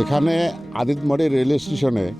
এখানে আদিতমারি রেলওয়ে স্টেশনে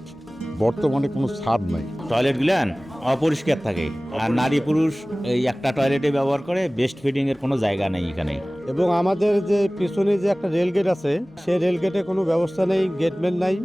বর্তমানে কোনো ছাদ নাই। টয়লেটগুলান অপরিষ্কার থাকে। আর নারী পুরুষ এই একটা টয়লেটে ব্যবহার করে বেস্ট ফিডিং এর কোনো জায়গা নেই এখানে। এবং আমাদের যে পিছনে যে একটা রেল গেট আছে সেই রেল গেটে কোনো ব্যবস্থা নেই গেটম্যান নাই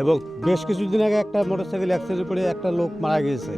এবং বেশ কিছুদিন আগে একটা মোটরসাইকেল অ্যাক্সিডেন্ট করে একটা লোক মারা গিয়েছে।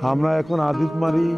আমরা এখন আদিতমারি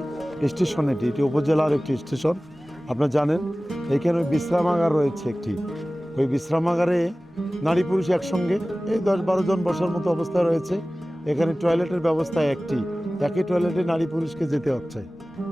স্টেশনে এটি এটি উপজেলার একটি স্টেশন। আপনারা জানেন, এখানে বিশ্রামাগার রয়েছে একটি। ওই বিশ্রামাগারে নারী পুরুষ একসঙ্গে এই দশ বারো জন বসার মতো অবস্থা রয়েছে। এখানে টয়লেটের ব্যবস্থা একটি, একই টয়লেটে নারী পুরুষকে যেতে হচ্ছে।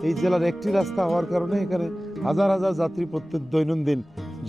এই জেলার একটি রাস্তা হওয়ার কারণে এখানে হাজার হাজার যাত্রী প্রত্যেক দৈনন্দিন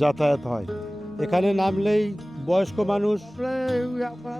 যাতায়াত হয়। এখানে নামলেই বয়স্ক মানুষ,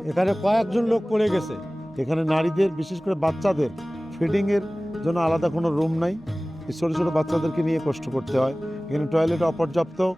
এখানে কয়েকজন লোক পড়ে গেছে। এখানে নারীদের, বিশেষ করে বাচ্চাদের ফিডিংয়ের জন্য আলাদা কোনো রুম নাই। ছোটো ছোটো বাচ্চাদেরকে নিয়ে কষ্ট করতে হয়। এখানে টয়লেট অপর্যাপ্ত।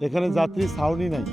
এখানে যাত্রী ছাউনি নাই।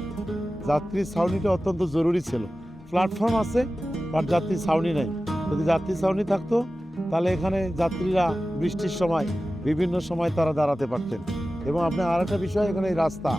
যাত্রী ছাউনিটা অত্যন্ত জরুরি ছিল। প্ল্যাটফর্ম আছে, বাট যাত্রী ছাউনি নাই। যদি যাত্রী ছাউনি থাকতো, তাহলে এখানে যাত্রীরা বৃষ্টির সময়, বিভিন্ন সময় তারা দাঁড়াতে পারতেন। এবং আপনার আর একটা বিষয়, এখানে এই রাস্তা।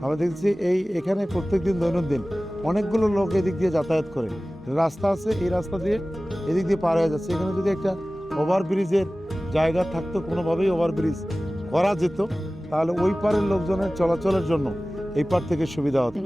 আমরা দেখছি এই, এখানে প্রত্যেকদিন দৈনন্দিন অনেকগুলো লোক এদিক দিয়ে যাতায়াত করে। রাস্তা আছে, এই রাস্তা দিয়ে এদিক দিয়ে পার হয়ে যাচ্ছে। এখানে যদি একটা ওভারব্রিজের জায়গা থাকতো কোনোভাবেই ওভারব্রিজ করা যেত। তাহলে ওই পারের লোকজনের চলাচলের জন্য এই পার থেকে সুবিধা হতো।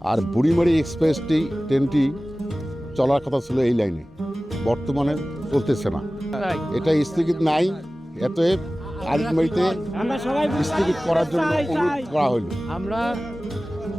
আর বুড়িমারি এক্সপ্রেসটি ট্রেনটি চলার কথা ছিল এই লাইনে। বর্তমানে চলতেছে না। এটা স্থগিত নাই। আমরা সবাই স্থগিত করার জন্য অনুরোধ করা হলো। আমরা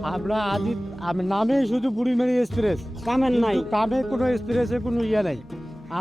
আমরা আদি আম- নামে শুধু বুড়িমারি এক্সপ্রেস। কামের নাই। কামে কোনো এক্সপ্রেসে কোনো ইয়ে নাই।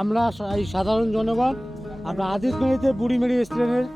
আমরা এই সাধারণ জনগণ, আমরা আদিতমারিতে বুড়িমারি স্টেশনের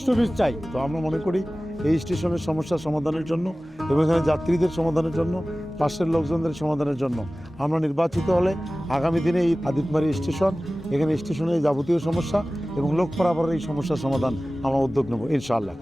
স্টপিস চাই। তো আমরা মনে করি এই স্টেশনের সমস্যা সমাধানের জন্য এবং এখানে যাত্রীদের সমাধানের জন্য, পাশের লোকজনদের সমাধানের জন্য। আমরা নির্বাচিত হলে আগামী দিনে এই আদিতমারি স্টেশন, এখানে স্টেশনের যাবতীয় সমস্যা এবং লোক পারাপারের এই সমস্যার সমাধান আমরা উদ্যোগ নেব, ইনশাআল্লাহ।